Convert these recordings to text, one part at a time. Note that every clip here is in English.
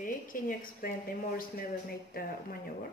Okay, can you explain the Mauriceau maneuver?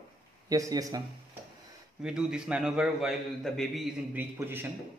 Yes, yes, ma'am. We do this maneuver while the baby is in breech position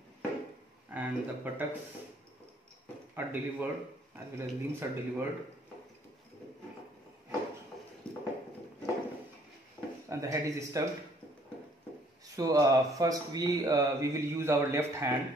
and the buttocks are delivered as well as limbs are delivered and the head is stuffed. So uh, first we uh, we will use our left hand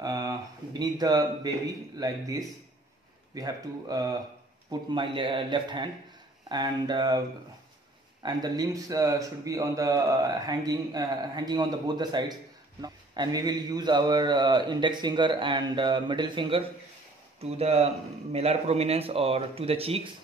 uh, beneath the baby like this. We have to uh, put my le left hand and uh, and the limbs uh, should be on the uh, hanging uh, hanging on the both the sides. And we will use our uh, index finger and uh, middle finger to the malar prominence or to the cheeks.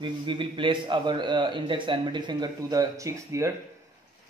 We, we will place our uh, index and middle finger to the cheeks there.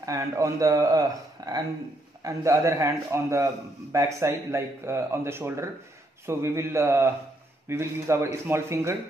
And on the uh, and and the other hand on the back side like uh, on the shoulder. So we will uh, we will use our small finger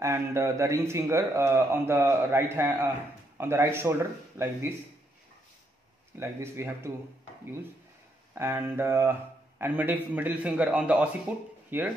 and uh, the ring finger uh, on the right hand uh, on the right shoulder like this. Like this we have to use. And and middle middle finger on the occiput here.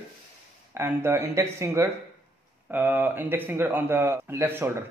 And the index finger uh, index finger on the left shoulder.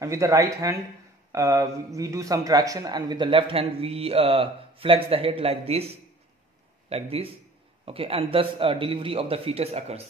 And with the right hand uh, we do some traction. And with the left hand we uh, flex the head like this like this. Okay and thus delivery of the fetus occurs